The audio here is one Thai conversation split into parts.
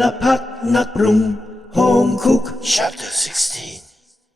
ลพักนักปรุงโฮมคุก Chapter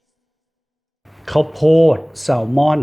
16ข้าวโพดแซลมอน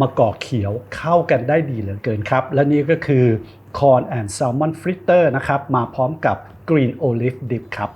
มะกอกเขียวเข้ากันได้ดีเหลือเกินครับ และนี่ก็คือคอนแอนด์แซลมอนฟริตเตอร์นะครับ มาพร้อมกับกรีนโอลิฟดิบครับ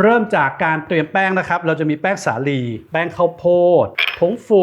เริ่มจากการเตรียมแป้งนะครับ เราจะมีแป้งสาลี แป้งข้าวโพดผงฟู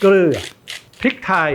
เกลือ พริกไทย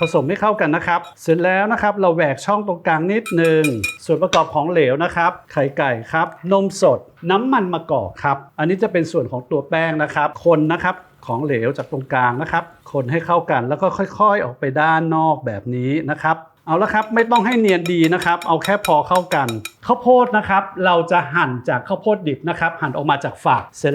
ผสมให้เข้ากันนะครับ เสร็จแล้วนะครับ เราแหวกช่องตรงกลางนิดนึงส่วนประกอบของเหลวนะครับ ไข่ไก่ครับ นมสด น้ำมันมะกอกครับ อันนี้จะเป็นส่วนของตัวแป้งนะครับ คนนะครับของเหลวจากตรงกลางนะครับ คนให้เข้ากันแล้วก็ค่อย ๆ ออกไปด้านนอกแบบนี้นะครับ เอาละครับไม่ต้องให้เนียนดีนะครับ เอาแค่พอเข้ากันข้าวโพดนะครับ เราจะหั่นจากข้าวโพดดิบนะครับ หั่นออกมาจากฝักเสร็จ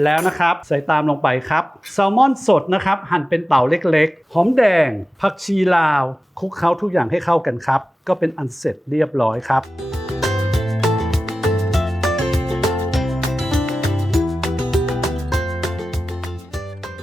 แล้วนะครับ ใส่ตามลงไปครับแซลมอนสดนะครับ หั่นเป็นเต่าเล็กๆหอมแดงผักชีลาวคลุกเคล้าทุกอย่างให้เข้ากันครับ ก็เป็นอันเสร็จเรียบร้อยครับ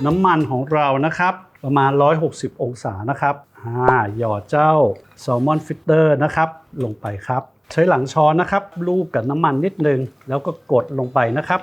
น้ำมันของเรานะครับ ประมาณ 160 องศานะครับอ่าหยอดเจ้าแซลมอนฟิตเตอร์นะครับลงไปครับ ใช้หลังช้อนนะครับลูบกับน้ำมันนิดนึง แล้วก็กดลงไปนะครับ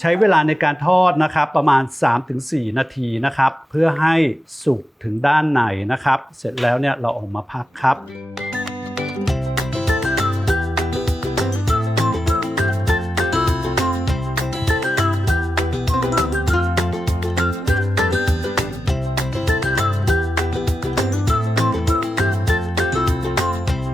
ใช้เวลาในการทอดนะครับประมาณ 3-4 นาทีนะครับ เพื่อให้สุกถึงด้านในนะครับ เสร็จแล้วเนี่ยเราออกมาพักครับ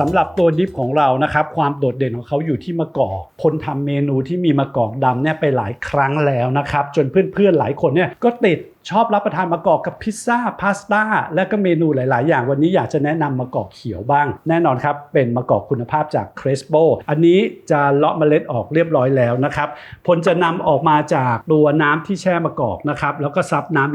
สำหรับตัวดิฟของเรานะครับ ความโดดเด่นของเขาอยู่ที่มะกอก คนทำเมนูที่มีมะกอกดำเนี่ยไปหลายครั้งแล้วนะครับ จนเพื่อนๆหลายคนเนี่ยก็ติดชอบรับประทานมะกอกกับพิซซ่าพาสต้าและก็เมนูหลาย ๆ อย่างวันนี้อยากจะแนะนำมะกอกเขียวบ้าง แน่นอนครับ เป็นมะกอกคุณภาพจากเครสโบอันนี้จะเลาะเมล็ดออกเรียบร้อยแล้วนะครับผลจะนำออกมาจากตัวน้ำที่แช่มะกอกนะครับแล้วก็ซับน้ำ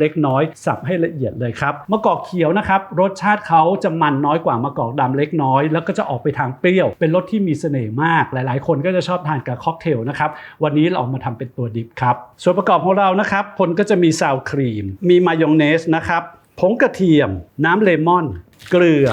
เล็กน้อย สับให้ละเอียดเลยครับมะกอกเขียวนะครับรสชาติเขาจะมันน้อยกว่ามะกอกดำเล็กน้อย แล้วก็จะออกไปทางเปรี้ยว เป็นรสที่มีเสน่ห์มาก หลาย ๆ คนก็จะชอบทานกับค็อกเทลนะครับ วันนี้เราเอามาทำเป็นตัวดิบครับ ส่วนประกอบของเรานะครับคนก็จะมีซาวครีม มีมายองเนสนะครับ ผงกระเทียม น้ำเลมอน เกลือ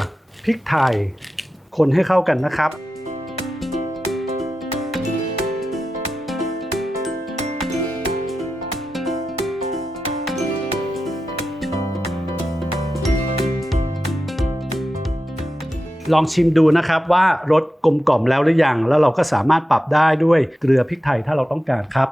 พริกไทย คนให้เข้ากันนะครับ ลองชิมดูนะครับว่ารสกลมกล่อมแล้วหรือยัง แล้วเราก็สามารถปรับได้ด้วยเกลือพริกไทยถ้าเราต้องการครับ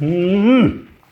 อืม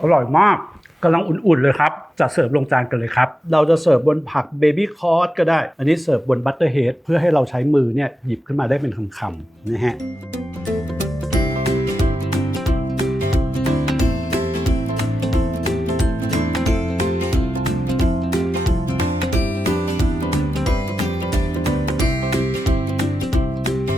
อร่อยมากกำลังอุ่นๆเลยครับ จะเสิร์ฟลงจานกันเลยครับ เราจะเสิร์ฟบนผักเบบี้คอร์สก็ได้ อันนี้เสิร์ฟบนบัตเตอร์เฮดเพื่อให้เราใช้มือเนี่ยหยิบขึ้นมาได้เป็นคำๆนะฮะ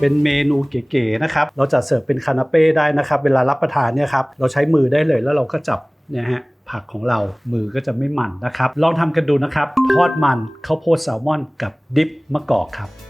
เป็นเมนูเก๋ๆนะครับ เราจะเสิร์ฟเป็นคานาเป้ได้นะครับ เวลารับประทานเนี่ยครับ เราใช้มือได้เลยแล้วเราก็จับเนี่ยฮะผักของเรา มือก็จะไม่มันนะครับ ลองทำกันดูนะครับ ทอดมันข้าวโพดแซลมอนกับดิปมะกอกครับ